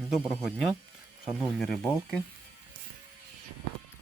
Доброго дня, шановні рибалки.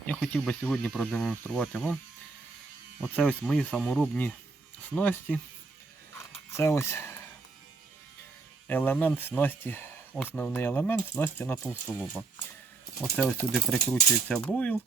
Я хотів би сьогодні продемонструвати вам оце ось мої саморобні снасті. Це ось елемент снасті, основний елемент снасті на толстолоба. Оце ось сюди прикручується бойл.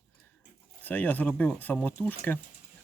Це я зробив самотужки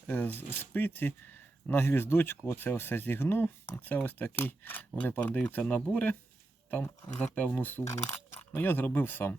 е, з спиці на гвіздочку. Оце все зігнув. Оце ось такий, вони продаються набори там за певну суму. Ну я зробив сам.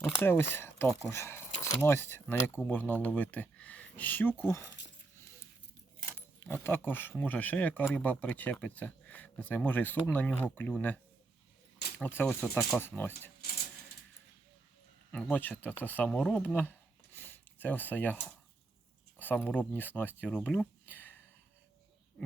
Оце ось також снасть, на яку можна ловити щуку. А також може ще яка риба причепиться. Не знаю, може і сом на нього клюне. Оце ось така снасть. Бачите, це саморобна. Це все я саморобні снасті роблю.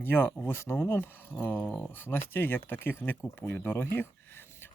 Я в основному о, снастей як таких не купую дорогих,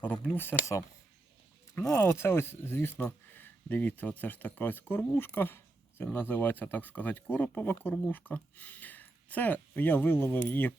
роблю все сам. Ну, а оце ось, звісно, дивіться, оце ж така ось кормушка. Це називається, так сказати, коропова кормушка. Це я виловив її,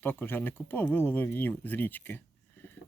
також я не купував, виловив її з річки.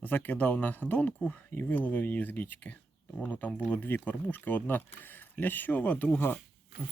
Закидав на донку і виловив її з річки. Воно там було дві кормушки, одна лящова, друга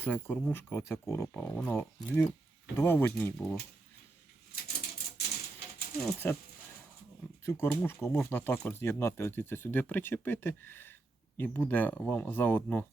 це кормушка, оця коропова. Воно дві, два в одній було. Ну, це, цю кормушку можна також з'єднати, ось це сюди причепити. І буде вам заодно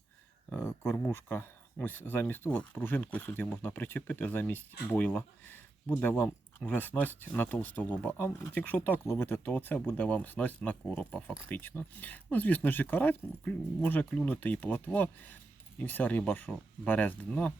е, кормушка. Ось замість того пружинку сюди можна причепити замість бойла. Буде вам вже снасть на толстолоба. А якщо так ловити, то це буде вам снасть на коропа фактично. Ну, звісно ж, і карась може клюнути і плотва, і вся риба, що бере з дна.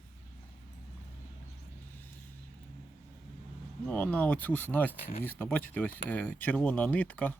Ну, на оцю снасть, звісно, бачите, ось е, червона нитка.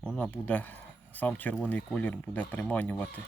Вона буде, сам червоний колір буде приманювати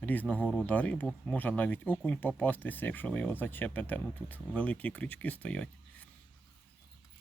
різного роду рибу. Може навіть окунь попастися, якщо ви його зачепите. Ну тут великі крючки стоять.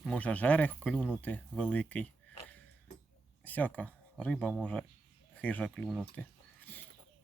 Може жерех клюнути великий. Всяка риба може хижа клюнути.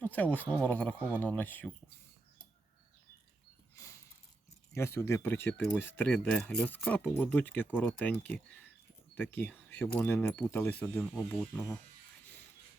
Ну, це в основному розраховано на щуку. Я сюди причепив ось 3D льоска, поводочки коротенькі, такі, щоб вони не путались один об одного.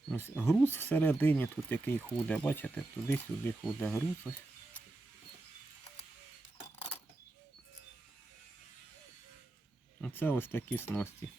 Ось груз всередині, тут який худе, бачите, туди-сюди худе груз. Ось. Оце ось такі снасті.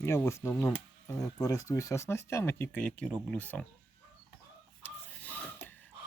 Я в основному е, користуюся снастями, тільки які роблю сам.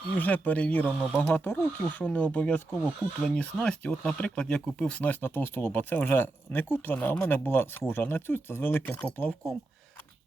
І вже перевірено багато років, що не обов'язково куплені снасті. От, наприклад, я купив снасть на толстолоба. Це вже не куплена, а в мене була схожа на цю з великим поплавком.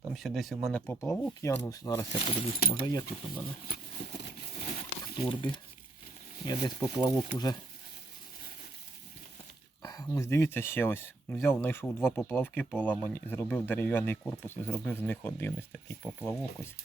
Там ще десь у мене поплавок. Ну, зараз я подивлюсь, може є тут у мене в турбі. Я десь поплавок уже. Ось дивіться ще ось. Взяв, знайшов два поплавки поламані, зробив дерев'яний корпус і зробив з них один ось такий поплавок. ось.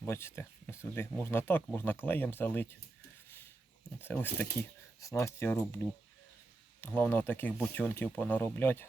Бачите, сюди можна так, можна клеєм залити. Це ось такі снасті я роблю. Головне таких бочонків понароблять.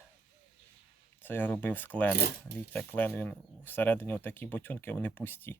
Це я робив з клена. Дивіться, клен він всередині такі бочонки, вони пусті.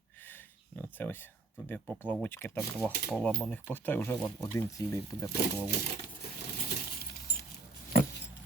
Ну, це ось туди поплавочки так два поламаних поставив, вже вон один цілий буде поплавок.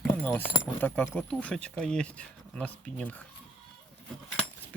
У мене ось така котушечка є на спінінг.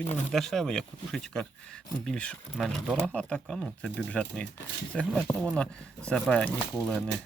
Спінінг дешевий, а котушечка ну, більш-менш дорога така, ну це бюджетний сегмент, ну вона себе ніколи не.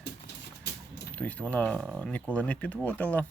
Тобто вона ніколи не підводила,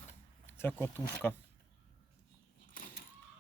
ця котушка.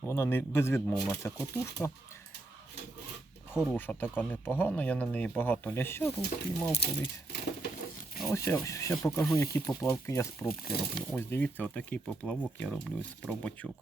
Вона не безвідмовна ця котушка. Хороша така непогана, я на неї багато ляща піймав колись. А ось я ще покажу, які поплавки я з пробки роблю. Ось дивіться, отакий поплавок я роблю з пробочок.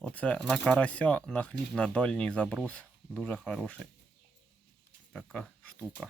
Оце на карася, на хліб, на дальній заброс. Дуже хороший така штука.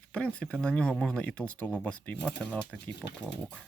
В принципі, на нього можна і толстолоба спіймати на такий поплавок.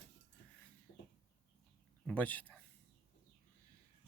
Бачите?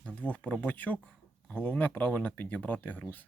На двох пробочок. Головне правильно підібрати груз.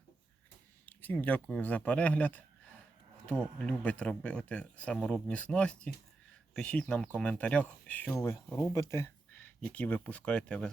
Всім дякую за перегляд. Хто любить робити саморобні снасті, пишіть нам в коментарях, що ви робите, які ви пускаєте ви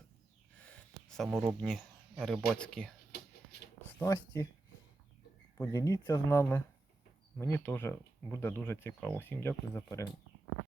саморобні рибацькі снасті. Поділіться з нами. Мені теж буде дуже цікаво. Всім дякую за перегляд.